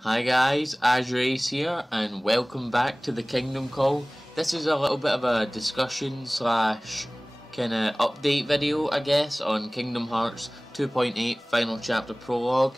Hi guys, Azure Ace here and welcome back to the Kingdom Call. This is a little bit of a discussion slash kind of update video I guess on Kingdom Hearts 2.8 Final Chapter Prologue.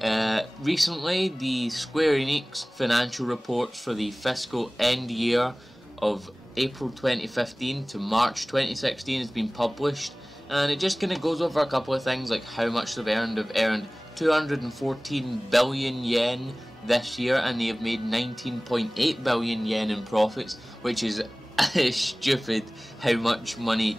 Uh, recently the Square Enix financial reports for the fiscal end year of April 2015 to March 2016 has been published and it just kind of goes over a couple of things like how much they've earned. They've earned 214 billion yen this year and they have made 19.8 billion yen in profits which is stupid how much money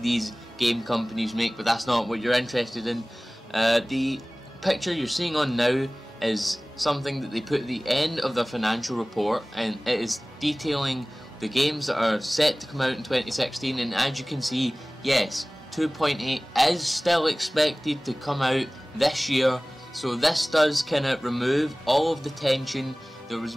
these game companies make but that's not what you're interested in. Uh, the picture you're seeing on now is something that they put at the end of their financial report and it is detailing the games that are set to come out in 2016 and as you can see yes 2.8 is still expected to come out this year so this does kind of remove all of the tension. There was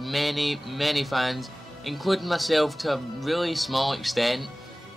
many many fans including myself to a really small extent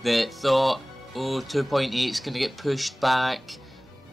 that thought oh 2.8 is going to get pushed back.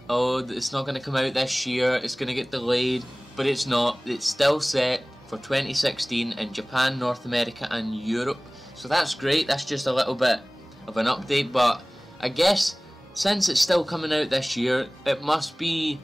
Oh it's not going to come out this year. It's going to get delayed. But it's not. It's still set for 2016 in Japan, North America and Europe. So that's great. That's just a little bit of an update. But I guess since it's still coming out this year, it must be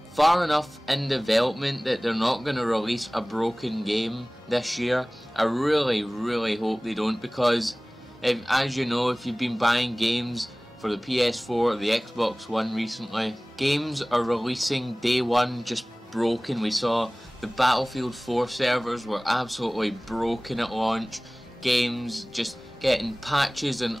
far enough in development that they're not going to release a broken game this year. I really, really hope they don't because, if, as you know, if you've been buying games for the PS4 or the Xbox One recently, games are releasing day one just broken. We saw the Battlefield 4 servers were absolutely broken at launch. Games just getting patches and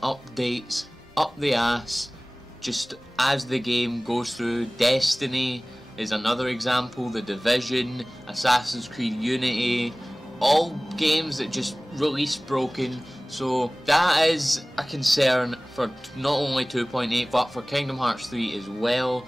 updates up the ass just as the game goes through. Destiny is another example, The Division, Assassin's Creed Unity, all games that just release broken. So that is a concern for not only 2.8 but for Kingdom Hearts 3 as well.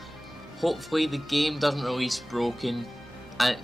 Hopefully the game doesn't release broken. I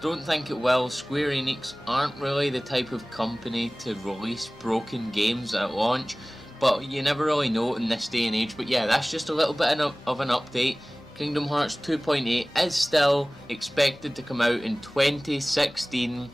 don't think it will. Square Enix aren't really the type of company to release broken games at launch but you never really know in this day and age. But yeah, that's just a little bit of an update. Kingdom Hearts 2.8 is still expected to come out in 2016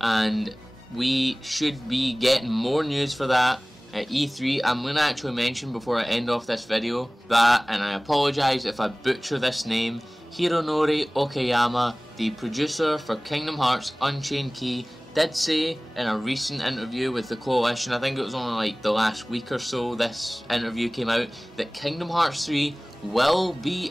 and we should be getting more news for that at E3. I'm going to actually mention before I end off this video that, and I apologise if I butcher this name, Hironori Okayama, the producer for Kingdom Hearts Unchained Key, did say in a recent interview with the Coalition, I think it was only like the last week or so this interview came out, that Kingdom Hearts 3 will be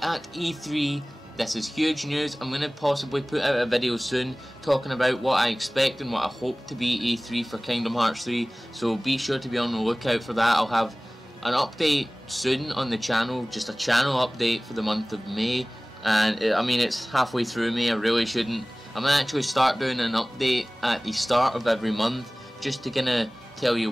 at E3. This is huge news. I'm going to possibly put out a video soon talking about what I expect and what I hope to be E3 for Kingdom Hearts 3. So be sure to be on the lookout for that. I'll have an update soon on the channel, just a channel update for the month of May. And it, I mean, it's halfway through May. I really shouldn't I'm going to actually start doing an update at the start of every month just to kind of tell you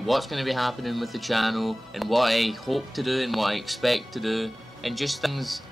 what's going to be happening with the channel and what I hope to do and what I expect to do and just things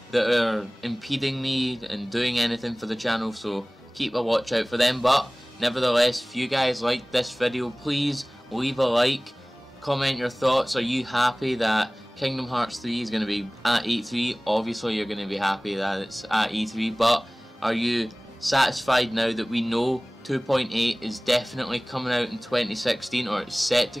that are impeding me and doing anything for the channel so keep a watch out for them. But nevertheless if you guys like this video please leave a like comment your thoughts. Are you happy that Kingdom Hearts 3 is going to be at E3 obviously you're going to be happy that it's at E3 but are you satisfied now that we know 2.8 is definitely coming out in 2016 or it's set to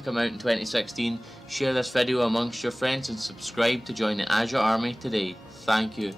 come out in 2016. Share this video amongst your friends and subscribe to join the Azure Army today. Thank you.